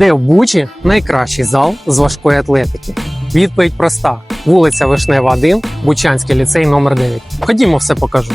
Де в Бучі найкращий зал з важкої атлетики? Відповідь проста: вулиця Вишнева, 1, Бучанський ліцей номер 9. Ходімо, все покажу.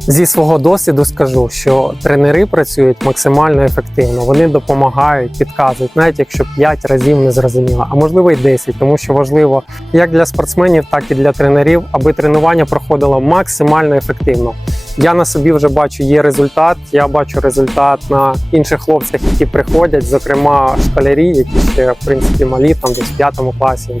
Зі свого досвіду скажу, що тренери працюють максимально ефективно. Вони допомагають, підказують, навіть якщо 5 разів не зрозуміло, а можливо й 10, тому що важливо як для спортсменів, так і для тренерів, аби тренування проходило максимально ефективно. Я на собі вже бачу, є результат. Я бачу результат на інших хлопцях, які приходять, зокрема школярі, які ще в принципі малі, там десь в п'ятому класі.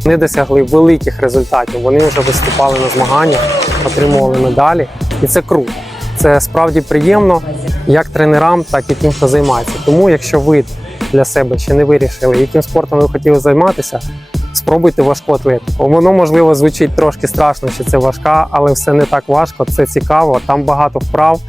Вони досягли великих результатів. Вони вже виступали на змаганнях, отримували медалі, і це круто. Це справді приємно як тренерам, так і тим, хто займається. Тому, якщо ви для себе ще не вирішили, яким спортом ви хотіли займатися, спробуйте важку атлетику. Воно можливо звучить трошки страшно, що це важка, але все не так важко. Це цікаво. Там багато вправ,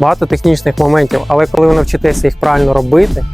багато технічних моментів. Але коли ви навчитеся їх правильно робити,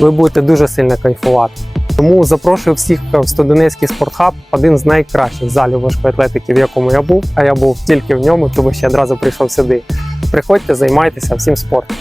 ви будете дуже сильно кайфувати. Тому запрошую всіх в Студенецький спортхаб, один з найкращих залів важкої атлетики, в якому я був. А я був тільки в ньому, тому ще одразу прийшов сюди. Приходьте, займайтеся всім спортом.